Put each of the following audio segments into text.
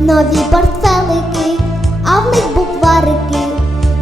нові портфелики, а в них букварики.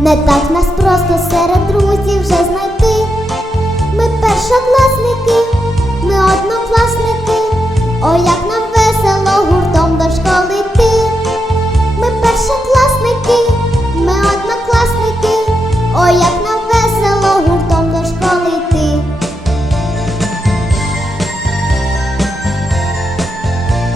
Не так нас просто серед друзів вже знайти. Ми першокласники, ми однокласники.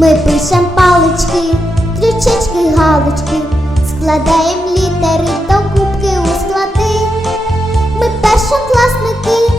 Ми пишем палички, ключечки, галочки, складаємо літери до кубки у склади. Ми першокласники.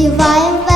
divine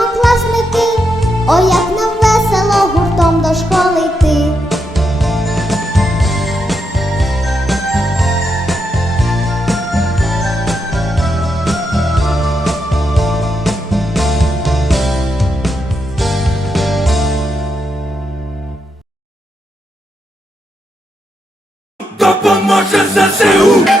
допоможе ЗСУ.